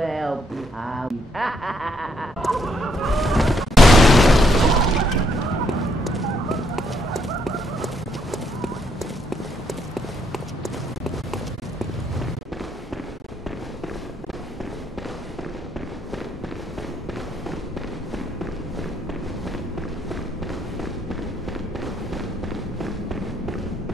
well. Um,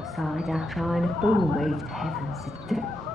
wretched outsider trying to to heaven's death.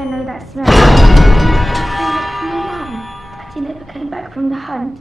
I know that smell. My mum. Daddy never came back from the hunt,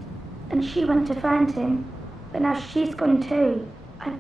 and she went to find him, but now she's gone too. I...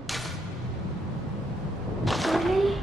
Really?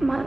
My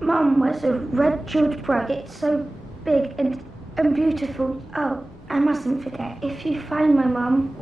mum wears a red jeweled brooch. It's so big and, and beautiful. Oh, I mustn't forget. If you find my mum,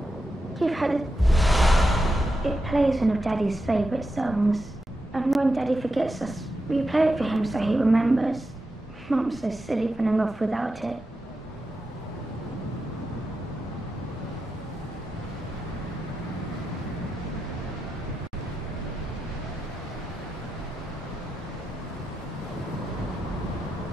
give her the... It plays one of Daddy's favourite songs. And when Daddy forgets us, we play it for him so he remembers. Mum's so silly running off without it.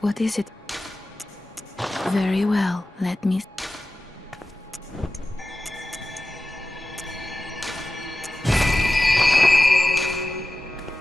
What is it? Very well. Let me.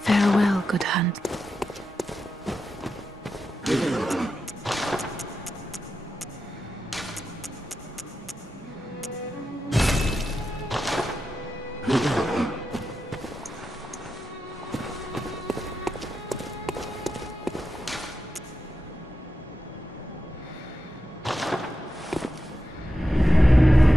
Farewell, good hunt.